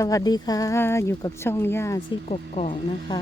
สวัสดีค่ะ อยู่กับช่องย่าซี่กกอกนะคะ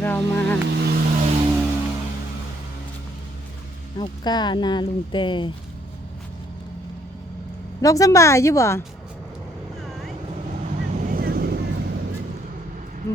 เรามาเอาก้านาลุงเตลกสบายอยู่บ่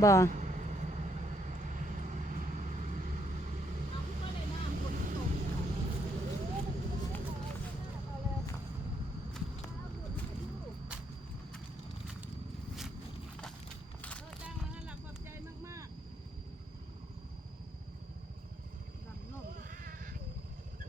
บ่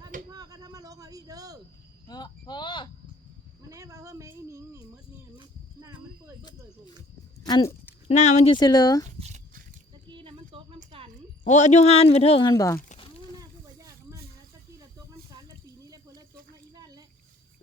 ถ้ามีพ่อก็ถ้ามาลง เอาอีเด้อเออพอมันแน่ว่าเฮ้ยแม่อีนิงนี่มดนี่มันหน้ามันเปื่อยเบิดเลยพวกนี้อันหน้ามันอยู่เสยเลอตะกี้น่ะมันตกน้ำกันโอ้อายุฮานไปเถิงหันบ่เออหน้าคือว่ายากกันมากนะตะกี้ละตกน้ำกันแล้วปีนี้แล้วเพิ่นละตกมาอีนั่นแหละ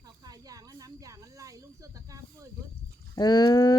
เขาขายอย่างแล้วน้ำอย่างอันไหลลงเสื้อตะกร้าเปื่อยเบิดเอ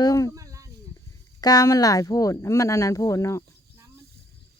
อก็มาละนี่น่ะกามันหลายโพดมันอันนั้นโพดเนาะน้ำมัน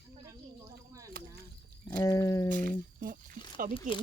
อันน้ำมันน้อยลงมาน่ะนะ เออ เขาไม่กิน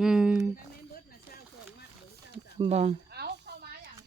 อืมแม่นเบิดน่ะเช้าสองมัดเดี๋ยวเช้าสามบ่เอาเข้ามาอย่าง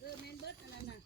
เออแม่นเบิดอะไรน่ะ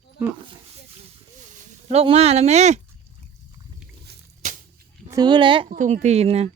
เพราะว่าเอาไว้เจ็ดน่ะเออโลกมาแล้วแม่ ซื้อแล้วตุงตีนนะ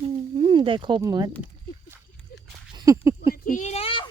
อืมได้ครบเหมือนทีแล้ว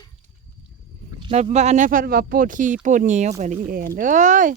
แล้วบ้านนี้พัดว่าปวดขี้ปวดเหนียวไปเลยอีแอนเอ้ย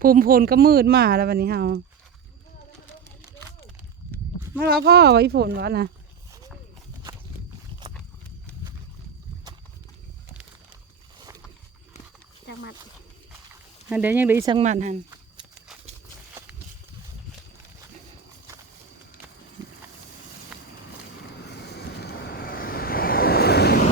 ภูมิพลก็มืดมาแล้ววันนี้เฮาไม่รับพ่อไว้ฝนวะนะจังมัดอันเดี๋ยวยังเหลืออีกสักมันหัน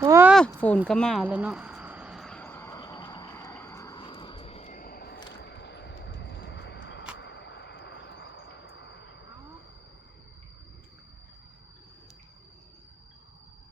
โอ้ฝนก็มาแล้วเนาะ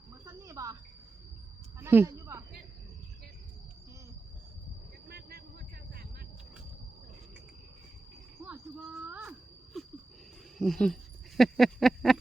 เหมือน ซ้ำนี่บ่อันนั้นได้อยู่บ่จักมัดนะพ่อเจ้าสามมัดฮอดจุบ่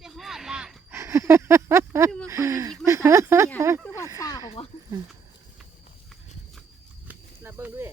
จะฮอดล่ะคือมันคนยิบมันสามเสียคือว่าชาของวะนับเบิ่งด้วย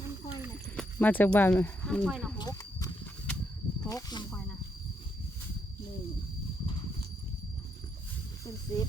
น้ำค่อยนะมาจากบ้านมาน้ำค่อยนะหกหกน้ำค่อยนะหนึ่ง เป็นสิบ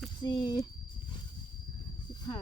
สิบสี่สิบห้า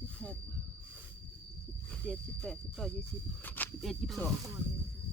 สิบหกสิบเจ็ดสิบแปดสิบเก้ายี่สิบสิบเอ็ดยี่สิบสอง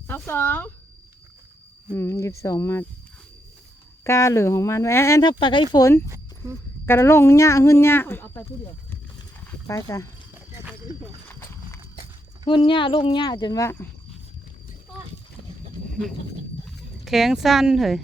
สองสองอืมยี่สิบสองมัดกาเหลือของมันแอนแอนถ้าไปกับไอ้ฝนกระลงหญ้าหึ้นหญ้าเอาไปผู้เดียวไปจ้ะหึ้นหญ้าลงหญ้าจนว่าแข็งสั้นเฮ้ย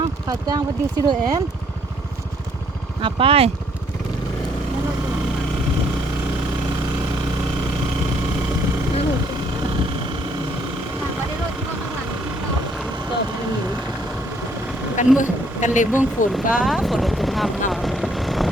อ๋อข้าจ้างวัดดิวสิโดแอนอะไปกันเมื่อกันเลยเบื้องฝนก็ฝนตกทำเนาะ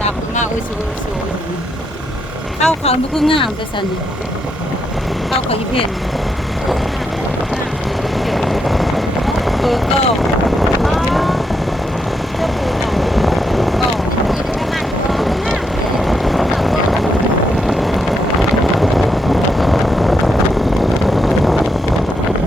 ดับมาอุ้ยสูสูเข้าเขาบุกงามแต่สันเข้าเขาอีเพนเออก็ เจ้าปูน่ะก็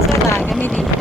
เสื้อลายก็ไม่ดีนะ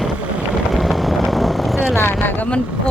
เสื้อลายลายก็มันโค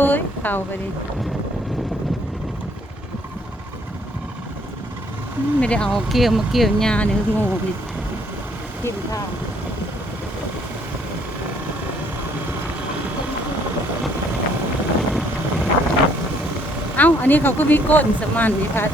ตรปุ๋ยกับเป้ยเข้าไปดิอืมไม่ได้เอาเกี่ยวมาเกี่ยวหญ้าเนี่ยโง่นี่กินข้าวเอ้า อันนี้เขาก็มีก้นสมันนี่พัด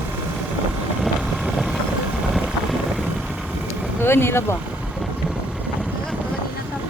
เอออนี่ละบ่เออเออนี่นะครับ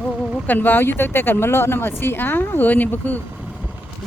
โอ้กันว้าวอยู่ตั้งแต่กันมาเลาะน้ำอาซีอ้าเฮ้ยนี่บ่คือ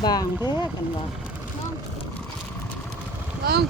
บางแท้กันว่าวลอง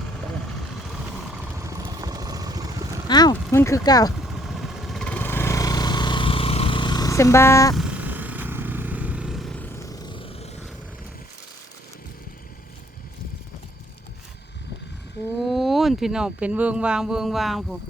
อ้าวมันคือเก่าเซมบาโอ้พี่น้องเป็นเวิงวางเวิงวางผม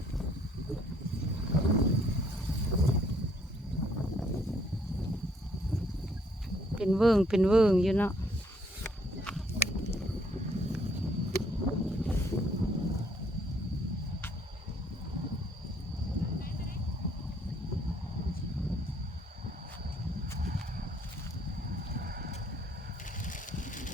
เป็นเวิงเป็นเวิงอยู่เนาะ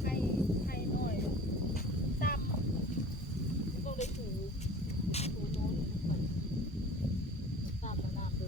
ไข่ไข่น้อยตามต้องได้ถูถูน้อยตามมาน้ำดู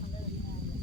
มันได้ง่ายเลย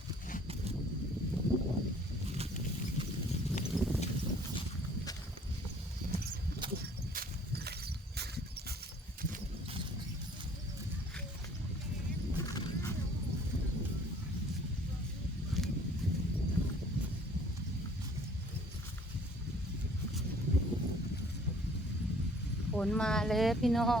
ฝ นมาแล้วพี่น้อง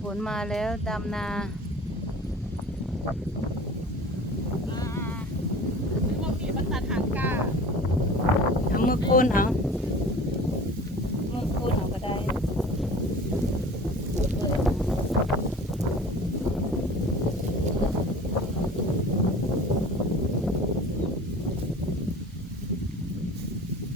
ฝนมาแล้วดำนาอ่าหรือว่ามีมันตัดหางกาเอามือโคนเอา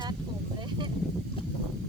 ตัดผมเลย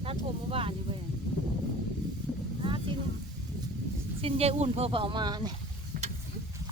ตัดผมเมื่อวานนี่เว้ยอ่าสิน สินยายอุ่นเพอเอามาเนี่ย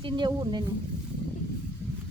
สินยายอุ่นเลยนี่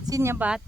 สินยาบัด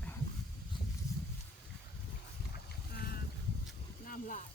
น้ำลาย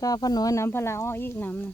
ตาพอน้อยน้ำพะลาอ้ออีกน้ำนะ